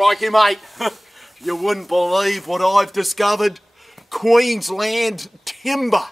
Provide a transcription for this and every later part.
Crikey, mate. you wouldn't believe what I've discovered. Queensland timber.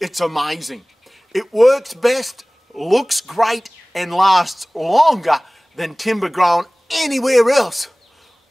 It's amazing. It works best, looks great, and lasts longer than timber grown anywhere else.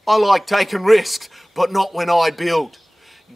I like taking risks, but not when I build.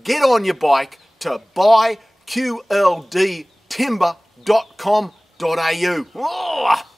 Get on your bike to buyqldtimber.com.au. Oh,